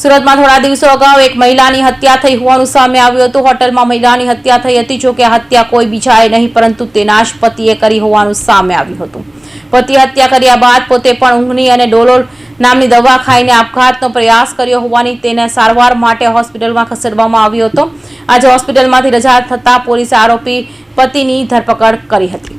સુરતમાં થોડા દિવસો અગાઉ એક મહિલાની હત્યા થઈ હોવાનું સામે આવ્યું હતું. હોટલમાં મહિલાની હત્યા થઈ હતી, જોકે આ હત્યા કોઈ બીજાએ નહીં, પરંતુ તેના જ પતિએ કરી હોવાનું સામે આવ્યું હતું. પતિ હત્યા કર્યા બાદ પોતે પણ ઊંઘની અને ડોલોલ નામની દવા ખાઈને આપઘાતનો પ્રયાસ કર્યો હોવાની તેને સારવાર માટે હોસ્પિટલમાં ખસેડવામાં આવ્યો હતો. આજે હોસ્પિટલમાંથી રજા થતાં પોલીસે આરોપી પતિની ધરપકડ કરી હતી.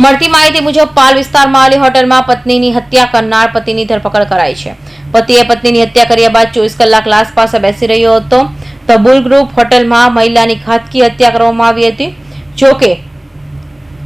મળતી માહિતી મુજબ પાલ વિસ્તારમાં આવેલી હોટલમાં પત્નીની હત્યા કરનાર પતિની ધરપકડ કરાઈ છે. પતિએ પત્નીની હત્યા કર્યા બાદ ચોવીસ કલાક લાશ પાસે બેસી રહ્યો હતો. તબુલ ગ્રુપ હોટલમાં મહિલાની ઘાતકી હત્યા કરવામાં આવી હતી. જોકે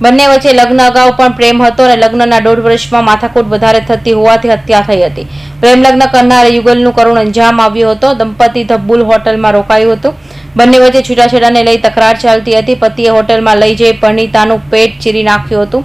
બંને વચ્ચે લગ્ન અગાઉ પણ પ્રેમ હતો અને લગ્નના દોઢ વર્ષમાં માથાકૂટ વધારે થતી હોવાથી હત્યા થઈ હતી. પ્રેમ લગ્ન કરનાર યુગલનું કરુણ અંજામ આવ્યો હતો. દંપતી ધબ્બુલ હોટલમાં રોકાયું હતું. બંને વચ્ચે છૂટાછેડાને લઈ તકરાર ચાલતી હતી. પતિએ હોટેલમાં લઈ જઈ પરણીતાનું પેટ ચીરી નાખ્યું હતું.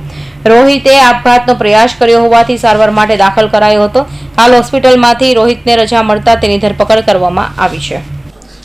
રોહિતે આપઘાતનો પ્રયાસ કર્યો હોવાથી સારવાર માટે દાખલ કરાયો હતો. હાલ હોસ્પિટલમાંથી રોહિતને રજા મળતા તેની ધરપકડ કરવામાં આવી છે.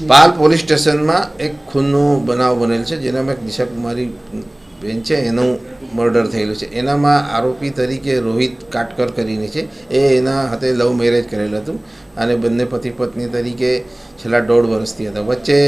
પાલ પોલીસ સ્ટેશનમાં એક ખૂનનો બનાવ બનેલ છે, જેનામાં દિશા કુમારી બેન છે, એનું મર્ડર થયેલું છે. એનામાં આરોપી તરીકે રોહિત કાટકર કરીને છે. એ એના હાથે લવ મેરેજ કરેલું હતું અને બંને પતિ પત્ની તરીકે છેલ્લા દોઢ વર્ષથી હતા. વચ્ચે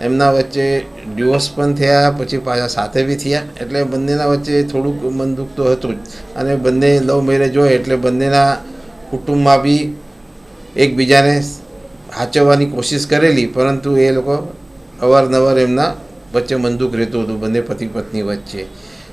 એમના વચ્ચે ડિવોર્સ પણ થયા, પછી પાછા સાથે બી થયા. એટલે બંનેના વચ્ચે થોડુંક મન દુઃખ તો હતું જ. અને બંને લવ મેરેજ હોય એટલે બંનેના કુટુંબમાં બી એકબીજાને સાચવવાની કોશિશ કરેલી. પરંતુ એ લોકો અવારનવાર એમના વચ્ચે મંદુક રહેતું હતું, બંને પતિ પત્ની વચ્ચે.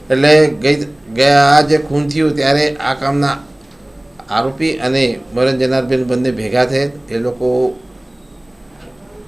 એટલે ગઈ ગયા આ જે ખૂન થયું ત્યારે આ કામના આરોપી અને મરણ જનારબેન બંને ભેગા થયેલ એ લોકો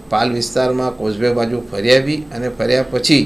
પાલ વિસ્તારમાં કોઝવે બાજુ ફર્યા આવી અને ફર્યા પછી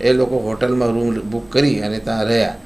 એ લોકો હોટલમાં રૂમ બુક કરી અને ત્યાં રહ્યા.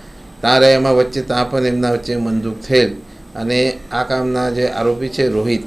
ત્યાં રહ્યામાં વચ્ચે ત્યાં પણ એમના વચ્ચે મનદુખ થયેલ. અને આ કામના જે આરોપી છે રોહિત,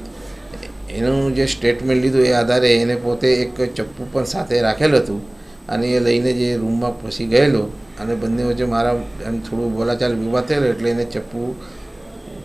એનું જે સ્ટેટમેન્ટ લીધું એ આધારે એને પોતે એક ચપ્પુ પણ સાથે રાખેલ હતું. અને એ લઈને જે રૂમમાં પછી ગયેલો અને બંને વચ્ચે મારા એમ થોડું બોલાચાલ વિવાદ થયેલો એટલે એને ચપ્પુ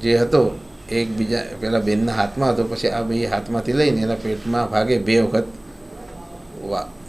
જે હતો, એકબીજા પેલા બેનના હાથમાં હતો, પછી આ બે હાથમાંથી લઈને એના પેટમાં ભાગે બે વખત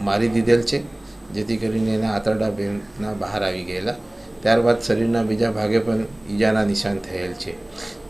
મારી દીધેલ છે, જેથી કરીને એના આંતરડા બેનના બહાર આવી ગયેલા. ત્યારબાદ શરીરના બીજા ભાગે પણ ઈજાના નિશાન થયેલ છે,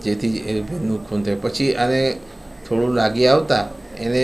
જેથી એ બેનનું ખૂન થયું. પછી આને થોડું લાગી આવતા એને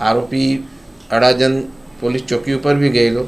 આરોપી અડાજન પોલીસ ચોકી ઉપર બી ગયેલો.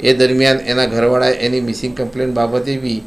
એ દરમિયાન એના ઘરવાળાએ એની મિસિંગ કમ્પ્લેન બાબતે બી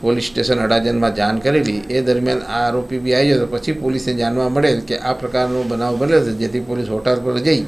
પોલીસ સ્ટેશન અડાજનમાં જાણ કરેલી. એ દરમિયાન આ આરોપી બી આવી જતો પછી પોલીસને જાણવા મળેલ કે આ પ્રકારનો બનાવ બનેલો છે જેથી પોલીસ હોટલ પર જઈ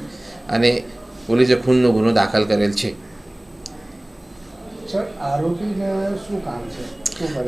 અને પોલીસે ખૂનનો ગુનો દાખલ કરેલ છે.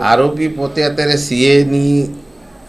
આરોપી પોતે અત્યારે સીએની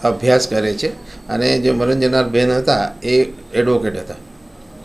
અભ્યાસ કરે છે અને જે મરણ જનાર બેન હતા એ એડવોકેટ હતા.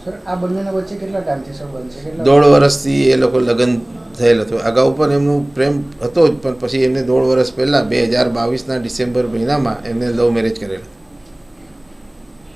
સર આ બંનેના વચ્ચે કેટલા ટાઈમથી સંબંધ છે? દોઢ વર્ષથી એ લોકો લગ્ન થયેલ હતું. અગાઉ પણ એમનું પ્રેમ હતો જ પણ પછી એમને દોઢ વર્ષ પહેલાં બે હજાર બાવીસના ડિસેમ્બર મહિનામાં એમને લવ મેરેજ કરેલ.